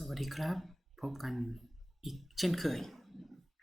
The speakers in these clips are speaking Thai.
สวัสดีครับ พบกันอีกเช่นเคย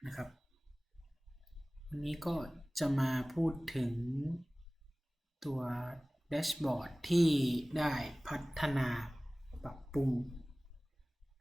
นะครับ วันนี้ก็จะมาพูดถึงตัวแดชบอร์ดที่ได้พัฒนาปรับปรุง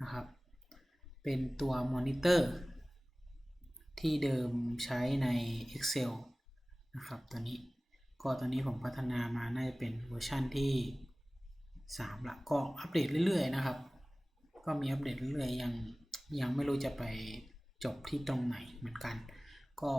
นะครับ เป็นตัวมอนิเตอร์ที่เดิมใช้ใน Excel นะครับตัวนี้ก็ตอนนี้ผมพัฒนามาน่าจะเป็นเวอร์ชั่นที่ 3 ละก็อัปเดตเรื่อยๆนะครับ ก็มีอัปเดตเรื่อยๆยังยังไม่รู้จะไปจบที่ตรงไหนเหมือนกัน ก็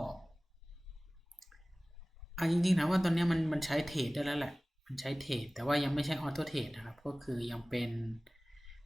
อาจริงๆนะว่าตอนนี้มันมันใช้เทรดได้แล้วแหละ มันใช้เทรดแต่ว่ายังไม่ใช่ออโต้เทรดนะครับ ก็คือยังเป็น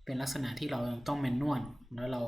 เป็นลักษณะที่เรายังต้องแมนนวลแล้วเรา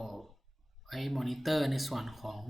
ไว้มอนิเตอร์ในส่วนของ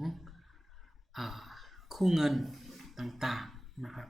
อาคู่เงินต่างๆนะครับ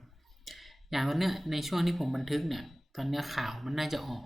อย่างตอนเนี้ยในช่วงที่ผมบันทึกเนี่ย ตอนเนี้ยข่าวมันน่าจะออก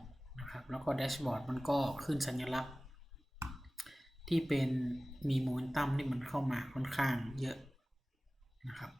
นะครับ แล้วก็แดชบอร์ดมันก็ขึ้นสัญลักษณ์ ที่เป็นมีโมเมนตัมที่มันเข้ามาค่อนข้างเยอะนะครับ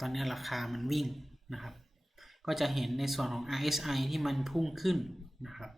ตอนนี้ราคามันวิ่งนะครับ ก็จะเห็นในส่วนของ RSI ที่มันพุ่งขึ้นนะครับ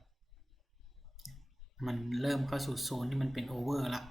มันเริ่มเข้าสู่โซนที่มันเป็นโอเวอร์ละ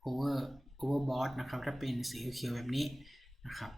โอเวอร์โอเวอร์บอทนะครับ ถ้าเป็นสีเขียวแบบนี้นะครับ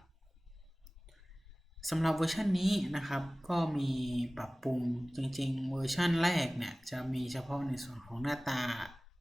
สำหรับเวอร์ชันนี้นะครับ ก็มีปรับปรุงจริงๆ เวอร์ชันแรกเนี่ยจะมีเฉพาะในส่วนของหน้าตา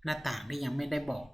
หน้าต่างที่ยังไม่ได้บอก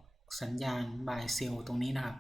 สัญญาณ buy sell ตรงนี้นะครับ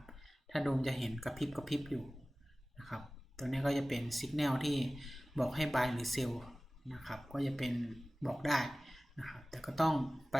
ถ้าดมจะเห็นกระพริบกระพริบอยู่นะครับ ตัวนี้ก็จะเป็นสัญญาณที่บอกให้ buy หรือ sell นะครับ ก็จะเป็นบอกได้นะครับ แต่ก็ต้องไป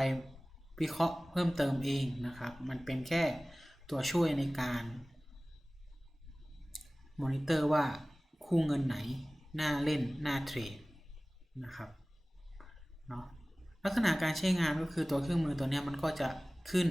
วิเคราะห์เพิ่มเติมเองนะครับ มันเป็นแค่ตัวช่วยในการมอนิเตอร์ว่า คู่เงินไหนน่าเล่นน่าเทรดนะครับเนาะลักษณะการใช้งานก็คือตัวเครื่องมือตัวนี้มันก็จะขึ้น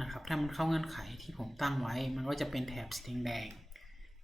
นะครับ ถ้ามันเข้าเงื่อนไขที่ผมตั้งไว้ มันก็จะเป็นแถบสีแดง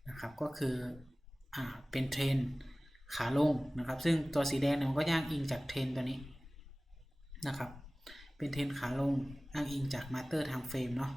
นะครับ ก็คืออ่าเป็นเทรนขาลงนะครับ ซึ่งตัวสีแดงเนี่ยมันก็ย่างอิงจากเทรนตัวนี้นะครับ เป็นเทรนขาลงอ้างอิงจากมาสเตอร์ไทม์เฟรมเนาะ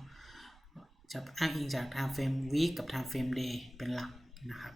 จะอ้างอิงจากไทม์เฟรมวีคกับไทม์เฟรมเดย์เป็นหลักนะครับ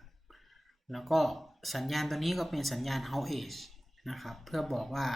แล้วก็สัญญาณตัวนี้ก็เป็นสัญญาณ How Age นะครับ เพื่อบอกว่า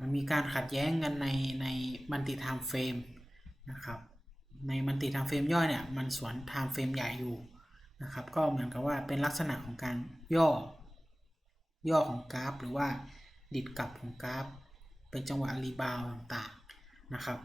มันมีการขัดแย้งกันในในมัลติไทม์เฟรมนะครับในมัลติไทม์เฟรมย่อยเนี่ยมันสวนไทม์เฟรมใหญ่อยู่นะครับก็เหมือนกับว่าเป็นลักษณะของการย่อย่อของกราฟ หรือว่าดิดกลับของกราฟ เป็นจังหวะรีบาวต่างๆนะครับ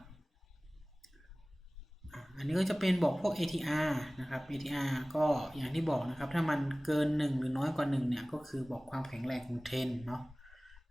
อันนี้ก็จะเป็นบอกพวก ATR นะครับ ATR ก็อย่างที่บอกนะครับ ถ้ามันเกิน 1 หรือน้อยกว่า 1 เนี่ย ก็คือบอกความแข็งแรงของเทรนเนาะ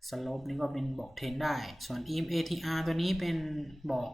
สโลปนี่ก็เป็นบอกเทรนได้ ส่วน EMA TR ตัวนี้เป็นบอก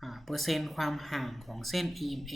อ่าเปอร์เซ็นต์ความห่างของเส้น EMA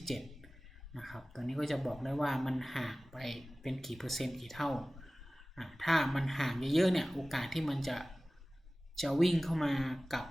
27 นะครับ ตัวนี้ก็จะบอกได้ว่ามันห่างไปเป็นกี่เปอร์เซ็นต์กี่เท่า ถ้ามันห่างเยอะๆเนี่ย โอกาสที่มันจะจะวิ่งเข้ามากับ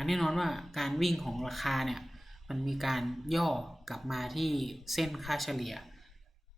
อันแน่นอนว่าการวิ่งของราคาเนี่ยมันมีการย่อกลับมาที่เส้นค่าเฉลี่ย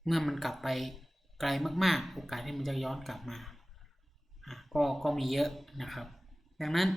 เมื่อมันกลับไปไกลมากๆ โอกาสที่มันจะย้อนกลับมาก็ก็มีเยอะนะครับ ดังนั้น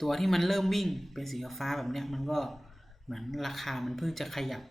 ตัวที่มันเริ่มวิ่งเป็นสีฟ้าแบบเนี้ยมันก็เหมือนราคามันเพิ่งจะขยับ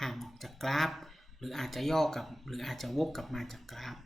ห่างออกจากกราฟ หรืออาจจะย่อกับ หรืออาจจะวกกลับมาจากกราฟ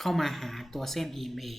เข้ามาหาตัวเส้น EMA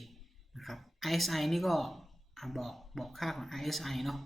นะครับ RSI นี่ก็ บอกบอกค่าของ RSI เนาะ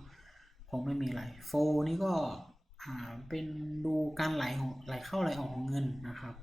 คงไม่มีอะไรโฟนี่ก็เป็นดูการไหลของไหลเข้าไหลออกของเงินนะครับ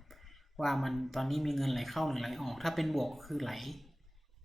ว่ามันตอนนี้มีเงินไหลเข้าหรือไหลออก ถ้าเป็นบวกคือไหล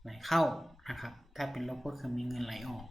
ไหลเข้านะครับ ถ้าเป็นลบก็คือมีเงินไหลออก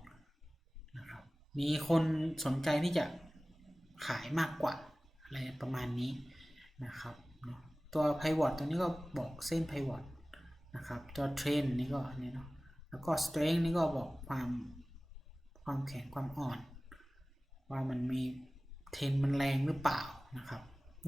นะครับ มีคนสนใจที่จะขายมากกว่าอะไรประมาณนี้นะครับเนาะตัวไพวอตตัวนี้ก็บอกเส้นไพวอตนะครับ ตัวเทรนนี่ก็นี่เนาะ แล้วก็ strength นี่ก็บอกความความแข็งความอ่อน ว่ามันมีเทรนมันแรงหรือเปล่านะครับ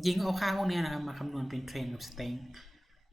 ยิงเอาค่าพวกนี้นะครับ มาคำนวณเป็นเทรนกับ strength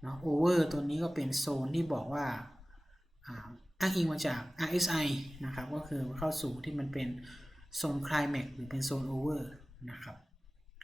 เนาะ over ตัวนี้ก็เป็นโซนที่บอกว่าอ้างอิงมาจาก RSI นะครับ ก็คือเข้าสู่ที่มันเป็นโซน climax หรือเป็นโซน over นะครับ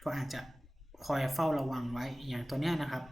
ก็อาจจะคอยเฝ้าระวังไว้อย่างตัวนี้นะครับ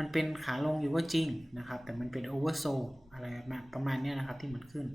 มันเป็นขาลงอยู่ก็จริงนะครับ แต่มันเป็นโอเวอร์โซอะไรประมาณนี้นะครับที่มันขึ้น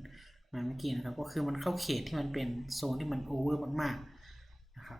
มาเมื่อกี้นะครับ ก็คือมันเข้าเขตที่มันเป็นโซนที่มันโอเวอร์มากๆนะครับ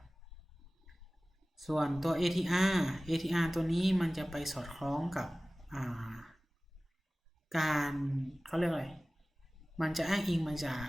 ส่วนตัว ATR ATR ตัวนี้มันจะไปสอดคล้องกับการเขาเรียกอะไร มันจะอ้างอิงมาจาก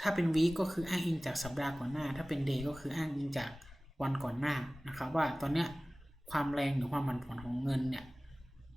ถ้าเป็นวีก็คืออ้างอิงจากสัปดาห์ก่อนหน้า ถ้าเป็นเดย์ก็คืออ้างอิงจากวันก่อนหน้านะครับ ว่าตอนเนี้ย ความแรงหรือความผันผวนของเงินเนี่ย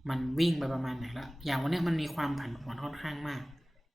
มันวิ่งไปประมาณไหนละอย่างวันนี้มันมีความผันผวนค่อนข้างมาก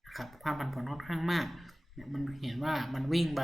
นะครับ ความผันผวนค่อนข้างมาก เนี่ยมันเห็นว่ามันวิ่งไป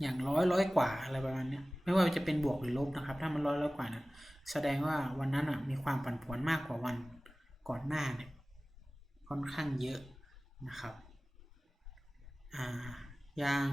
อย่างร้อยร้อยกว่าอะไรประมาณนี้ไม่ว่าจะเป็นบวกหรือลบนะครับ ถ้ามันร้อยร้อยกว่านะแสดงว่าวันนั้นอะมีความผันผวนมากกว่าวันก่อนหน้าเนี่ยค่อนข้างเยอะนะครับอ่าอย่าง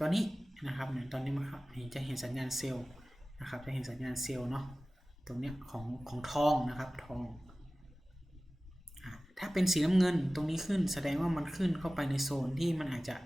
ตอนนี้นะครับเนี่ยตอนนี้มันครับเห็นจะเห็นสัญญาณเซลล์ นะครับจะเห็นสัญญาณเซลล์เนาะตรงเนี้ยของของทองนะครับทองถ้าเป็นสีน้ำเงินตรงนี้ขึ้นแสดงว่ามันขึ้นเข้าไปในโซนที่มันอาจจะ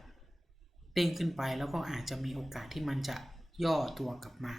เด้งขึ้นไปแล้วก็อาจจะมีโอกาสที่มันจะย่อตัวกลับมา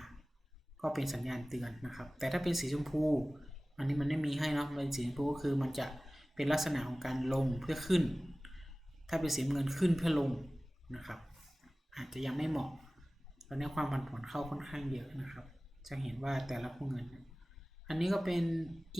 ก็เป็นสัญญาณเตือนนะครับ แต่ถ้าเป็นสีชมพู อันนี้มันไม่มีให้เนาะเป็นสีชมพูก็คือมันจะเป็นลักษณะของการลงเพื่อขึ้น ถ้าเป็นสีเงินขึ้นเพื่อลงนะครับ อาจจะยังไม่เหมาะ อนนี้ความผันผวนเข้าค่อนข้างเยอะนะครับ จะเห็นว่าแต่ละคู่เงิน อันนี้ก็เป็น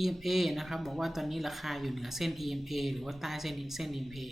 EMA นะครับ บอกว่าตอนนี้ราคาอยู่เหนือเส้น EMA หรือว่าใต้เส้นเส้น EMA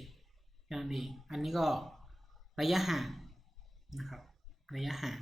แค่นั้นเอง อันนี้ก็ระยะห่างนะครับ ระยะห่าง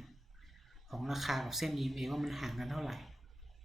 ของราคากับเส้น EMA ว่ามันห่างกันเท่าไหร่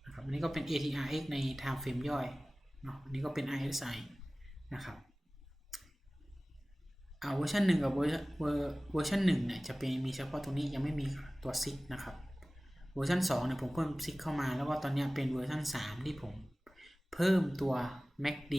นะครับ อันนี้ก็เป็น ATRX ใน time frame ย่อยเนาะ อันนี้ก็เป็น RSI นะครับ เอาเวอร์ชันหนึ่งกับเวอร์เวอร์เวอร์ชันหนึ่งเนี่ยจะเป็นมีเฉพาะตรงนี้ยังไม่มีตัวซิกนะครับเวอร์ชัน2เนี่ยผมเพิ่มซิกเข้ามา แล้วก็ตอนนี้เป็นเวอร์ชัน3 ที่ผม เพิ่มตัว MACD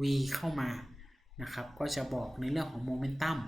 V เข้ามานะครับก็จะบอกในเรื่องของโมเมนตัม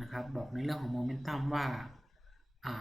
นะครับบอกในเรื่องของโมเมนตัมว่าอ่า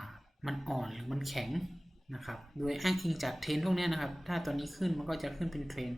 มันอ่อนหรือมันแข็งนะครับโดยอ้างอิงจากเทรนพวกนี้นะครับ ถ้าตัวนี้ขึ้นมันก็จะขึ้นเป็นเทรน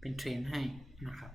เป็นเทรนให้นะครับ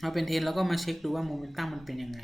เอาเป็นเทรนแล้วก็มาเช็คดูว่าโมเมนตัมมันเป็นยังไง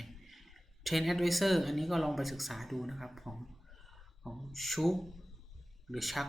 เทรนแอดไวเซอร์อันนี้ก็ลองไปศึกษาดูนะครับของของชุกหรือชัก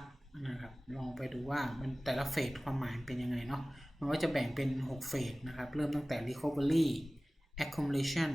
นะครับลองไปดูว่ามันแต่ละเฟสความหมายเป็นยังไงเนาะมันก็จะแบ่งเป็น 6 เฟสนะครับ เริ่มตั้งแต่ recovery accumulation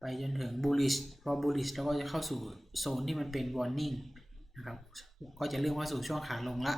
ไปจนถึง bullish พอ bullish แล้วก็จะเข้าสู่โซนที่มันเป็น warning นะครับก็จะเริ่มเข้าสู่ช่วงขาลงละ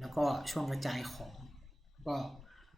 แล้วก็ช่วงกระจายของ ก็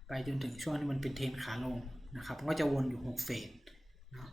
ไปจนถึงช่วงที่มันเป็นเทรนขาลง นะครับก็จะวนอยู่6เฟสเนาะ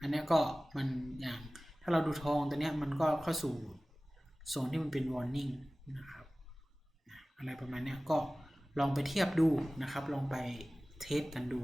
อันนี้ก็มันอย่างถ้าเราดูทองตัวนี้มันก็เข้าสู่โซนที่มันเป็น warning นะครับอะไรประมาณนี้ก็ลองไปเทียบดูนะครับ ลองไปเทสกันดู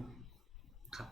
ครับ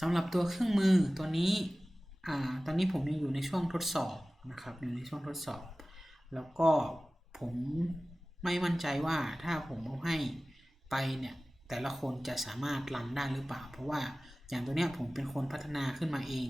สำหรับตัวเครื่องมือตัวนี้อ่าตอนนี้ผมยังอยู่ในช่วงทดสอบนะครับอยู่ในช่วงทดสอบ แล้วก็ผมไม่มั่นใจว่าถ้าผมเอาให้ไปเนี่ย แต่ละคนจะสามารถรันได้หรือเปล่า เพราะว่าอย่างตัวเนี้ยผมเป็นคนพัฒนาขึ้นมาเอง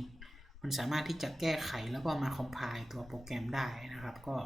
มันสามารถที่จะแก้ไขแล้วก็มาคอมไพล์ตัวโปรแกรมได้นะครับ ก็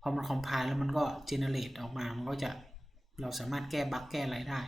พอมันคอมไพล์แล้วมันก็เจเนเรตออกมา มันก็จะเราสามารถแก้บั๊กแก้อะไรได้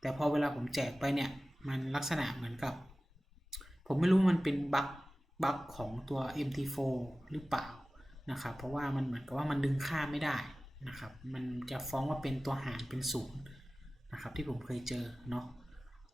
แต่พอเวลาผมแจกไปเนี่ย มันลักษณะเหมือนกับ ผมไม่รู้มันเป็นบั๊กบั๊กของตัว MT4 หรือเปล่านะครับ เพราะว่ามันเหมือนกับว่ามันดึงค่าไม่ได้นะครับ มันจะฟ้องว่าเป็นตัวหารเป็นศูนย์ นะครับที่ผมเคยเจอเนาะ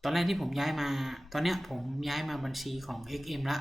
ตอนแรกที่ผมย้ายมา ตอนเนี้ยผมย้ายมาบัญชีของ XM ละ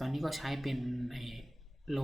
ตอนนี้ก็ใช้เป็นไอ้โล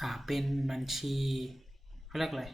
อ่าเป็นบัญชีเขาเรียกอะไร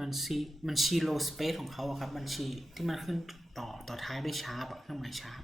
บัญชีบัญชีโลสเปซของเขาอะครับบัญชีที่มันขึ้นต่อต่อท้ายด้วยชาร์ปเครื่องหมายชาร์ป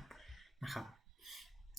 นะครับ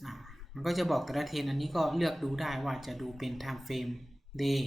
อ่ามันก็จะบอกแต่ละเทรนอันนี้ก็เลือกดูได้ว่าจะดูเป็น time frame day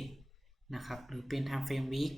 นะครับหรือเป็น time frame week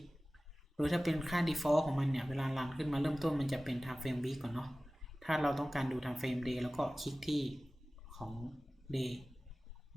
โดยถ้าเป็นค่า default ของมันเนี่ย เวลารันขึ้นมาเริ่มต้นมันจะเป็น time frame week ก่อนเนาะ ถ้าเราต้องการดู time frame day แล้วก็คลิกที่ของ day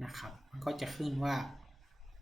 นะครับ มันก็จะขึ้นว่า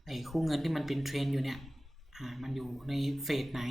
ไอ้คู่เงินที่มันเป็นเทรนอยู่เนี่ย อ่า มันอยู่ในเฟสไหน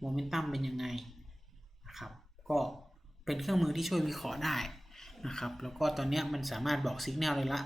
โมเมนตัมเป็นยังไงนะครับ ก็เป็นเครื่องมือที่ช่วยวิเคราะห์ได้นะครับ แล้วก็ตอนนี้มันสามารถบอกสัญญาณเลยละ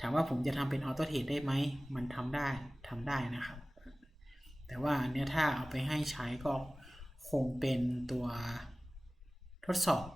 ถามว่าผมจะทำเป็นออโต้เทรดได้ไหม มันทำได้ทำได้นะครับ แต่ว่าเนี้ยถ้าเอาไปให้ใช้ก็คงเป็นตัวทดสอบ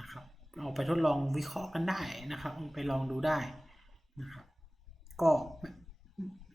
นะครับ เอาไปทดลองวิเคราะห์กันได้นะครับเอาไปลองดูได้นะครับ ก็ไม่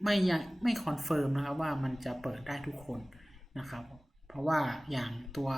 ไม่ยังไม่คอนเฟิร์มนะครับว่ามันจะเปิดได้ทุกคนนะครับ เพราะว่าอย่างตัว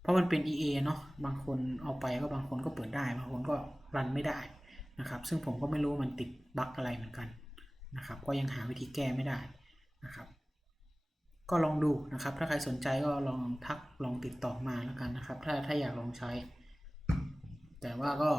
เพราะมันเป็น EA เนาะบางคนเอาไปก็บางคนก็เปิดได้ บางคนก็รันไม่ได้นะครับ ซึ่งผมก็ไม่รู้มันติดบั๊กอะไรเหมือนกันนะครับ ก็ยังหาวิธีแก้ไม่ได้นะครับ ก็ลองดูนะครับ ถ้าใครสนใจก็ลองทักลองติดต่อมาแล้วกันนะครับ ถ้าถ้าอยากลองใช้ แต่ว่าก็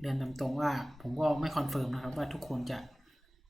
เรียนตามตรงว่าผมก็ไม่คอนเฟิร์มนะครับว่าทุกคนจะ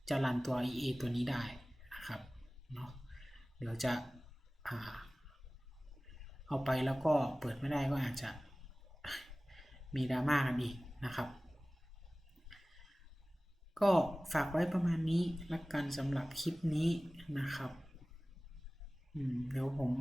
จะรันตัว EA ตัวนี้ได้นะครับเนาะเดี๋ยวจะอ่าเอาไปแล้วก็เปิดไม่ได้ก็อาจจะมีดราม่ากันอีกนะครับ ก็ฝากไว้ประมาณนี้ละกันสำหรับคลิปนี้นะครับ เดี๋ยวผม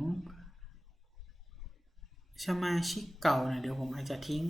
สมาชิกเก่านะเดี๋ยวผมอาจจะทิ้ง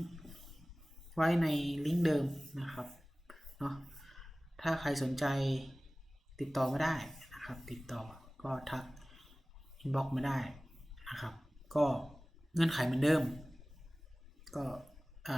ไว้ในลิงก์เดิมนะครับเนาะถ้าใครสนใจติดต่อมาได้นะครับ ติดต่อก็ทักอินบ็อกมาได้นะครับ ก็เงื่อนไขเหมือนเดิม ก็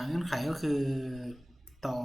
เงื่อนไขก็คือต่อ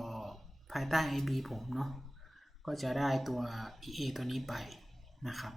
ภายใต้ IB ผมเนาะก็จะได้ตัว EA ตัวนี้ไปนะครับ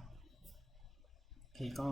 เคก็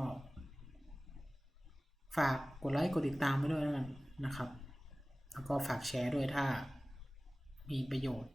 ฝากกดไลค์กดติดตามไปด้วยแล้วกันนะครับ แล้วก็ฝากแชร์ด้วยถ้ามีประโยชน์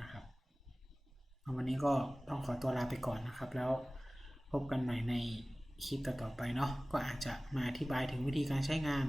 นะครับวันนี้ก็ต้องขอตัวลาไปก่อนนะครับ แล้วพบกันใหม่ในคลิปต่อๆไปเนาะก็อาจจะมาอธิบายถึงวิธีการใช้งาน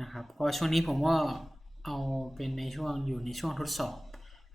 นะครับ ก็ช่วงนี้ผมก็เอาเป็นในช่วงอยู่ในช่วงทดสอบ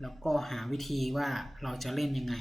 แล้วก็หาวิธีว่าเราจะเล่นยังไง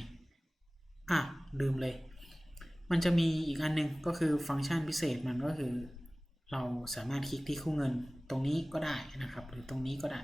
อะลืมเลย มันจะมีอีกอันหนึ่งก็คือฟังก์ชันพิเศษมันก็คือ เราสามารถคลิกที่คู่เงินตรงนี้ก็ได้นะครับ หรือตรงนี้ก็ได้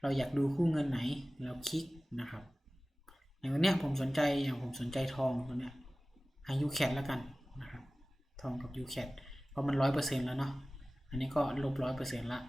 เราอยากดูคู่เงินไหนเราคลิกนะครับอย่างวันเนี้ยผมสนใจอย่างผมสนใจทองตัวเนี้ยอายุแคทแล้วกันนะครับทองกับยูแคทเพราะมันร้อยเปอร์เซ็นต์แล้วเนาะอันนี้ก็ลบร้อยเปอร์เซ็นต์ละ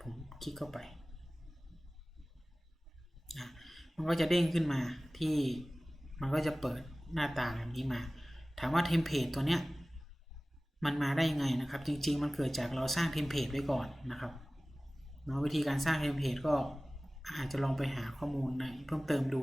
ผมคลิกเข้าไปอะมันก็จะเด้งขึ้นมาที่มันก็จะเปิดหน้าต่างแบบนี้มา ถามว่าเทมเพลตตัวเนี้ยมันมาได้ยังไงนะครับ จริง ๆ มันเกิดจากเราสร้างเทมเพลตไว้ก่อนนะครับเนาะวิธีการสร้างเทมเพลตก็อาจจะลองไปหาข้อมูลในเพิ่มเติมดู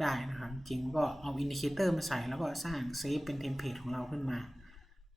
ได้นะครับ จริงก็เอาอินดิเคเตอร์มาใส่แล้วก็สร้างเซฟเป็นเทมเพลตของเราขึ้นมา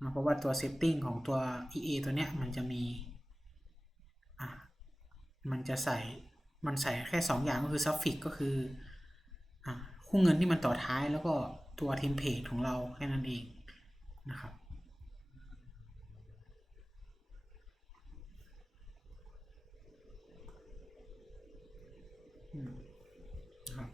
นะเพราะว่าตัวเซตติ้งของตัว EA ตัวเนี้ยมันจะมีอะมันจะใส่มันใส่แค่ 2 อย่างก็คือซัฟฟิกก็คืออะคู่เงินที่มันต่อท้ายแล้วก็ ตัวเทมเพลตของเราแค่นั้นเองนะครับ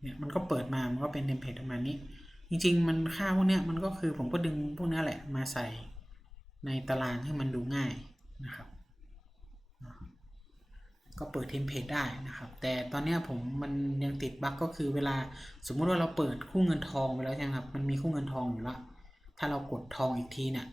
เนี่ยมันก็เปิดมา มันก็เป็นเทมเพลตประมาณนี้ จริง ๆ มันค่าพวกเนี้ยมันก็คือผมก็ดึงพวกเนี้ยแหละมาใส่ในตารางให้มันดูง่ายนะครับ ก็เปิดเทมเพลตได้นะครับ แต่ตอนนี้ผมมันยังติดบั๊กก็คือเวลาสมมุติว่าเราเปิดคู่เงินทองไปแล้วใช่ไหมครับ มันมีคู่เงินทองอยู่แล้วถ้าเรากดทองอีกทีเนี่ย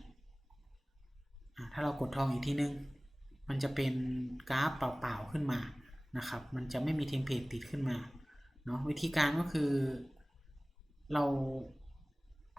ถ้าเรากดทองอีกทีนึง มันจะเป็นกราฟเปล่าๆขึ้นมานะครับ มันจะไม่มีเทมเพลตติดขึ้นมาเนาะวิธีการก็คือ เรา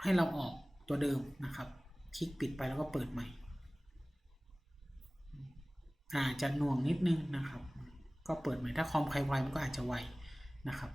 ให้เราออกตัวเดิมนะครับ คลิกปิดไปแล้วก็เปิดใหม่อาจจะหน่วงนิดนึงนะครับ ก็เปิดใหม่ถ้าคอมใครไวมันก็อาจจะไวนะครับ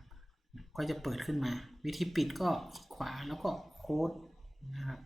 ก็จะเปิดขึ้นมา วิธีปิดก็คลิกขวาแล้วก็โค้ดนะครับ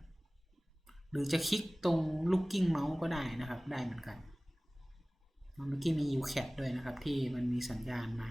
หรือจะคลิกตรงลูกกิ้งเมาส์ก็ได้นะครับ ได้เหมือนกันเมื่อกี้มี UCAT ด้วยนะครับ ที่มันมีสัญญาณมา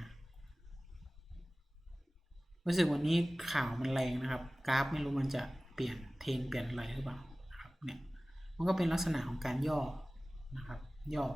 รู้สึกวันนี้ข่าวมันแรงนะครับ กราฟไม่รู้มันจะเปลี่ยนเทนเปลี่ยนอะไรหรือเปล่านะครับเนี่ยมันก็เป็นลักษณะของการย่อนะครับ ย่อ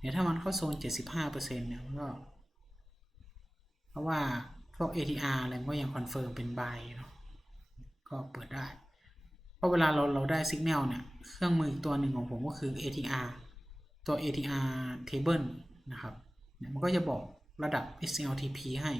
เนี่ยถ้ามันเข้าโซน 75%เนี่ยก็เพราะว่าพวก ATR อะไรก็ยังคอนเฟิร์มเป็นบายเนาะก็เปิดได้ เพราะเวลาเราเราได้สัญญาณเนี่ย เครื่องมือตัวหนึ่งของผมก็คือ ATR ตัว ATR table นะครับเนี่ยมันก็จะบอกระดับ SLTP ให้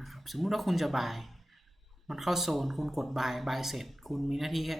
นะครับสมมุติว่าคุณจะบายมันเข้าโซน คุณกดบายบายเสร็จ คุณมีหน้าที่แค่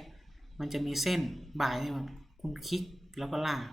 มันจะมีเส้นบายเนี่ยมันคุณคลิกแล้วก็ลาก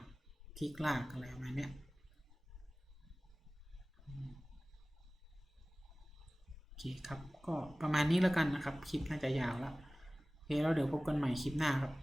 คลิกลากอะไรประมาณเนี้ยโอเคครับ ก็ประมาณนี้แล้วกันนะครับ คลิปน่าจะยาวแล้วโอเคแล้วเดี๋ยวพบกันใหม่คลิปหน้าครับ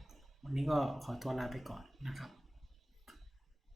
วันนี้ก็ขอตัวลาไปก่อนนะครับ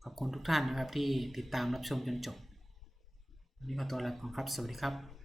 ขอบคุณทุกท่านนะครับที่ติดตามรับชมจนจบ วันนี้ขอตัวลาไปก่อนครับ สวัสดีครับ